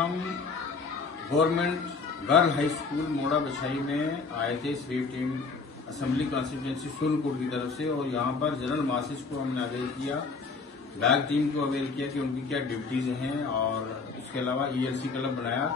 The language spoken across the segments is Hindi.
हम गवर्नमेंट गर्ल हाई स्कूल मोड़ा बछाई में आए थे sweep team assembly constituency Sonkot की तरफ़ से, और यहाँ पर जनरल मासिस को हमने अवेल किया। बैग टीम को अवेल किया कि उनकी क्या ड्यूटीज़ हैं, और उसके अलावा ईएलसी क्लब बनाया,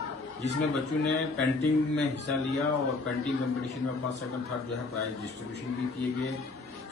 जिसमें बच्चों ने पेंटिंग में हिस्सा लिया, और पेंटिंग कंपटीशन में फ़र्स्ट सेकंड थर्ड जो है प्राइज डिस्ट्रीब्यूशन भी किए गए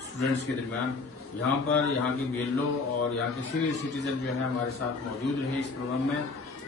स्टूडेंट्स के दरमियान। यहाँ पर यहाँ के बीएलओ और यहाँ के सीनियर सिटीजन जो है हमारे साथ मौजूद रहे इस प्रोग्राम में।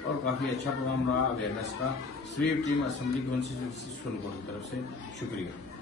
और काफ़ी अच्छा प्रोग्राम रहा अवेयरनेस का। Sweep team assembly constituency Sonpur की तरफ़ से शुक्रिया।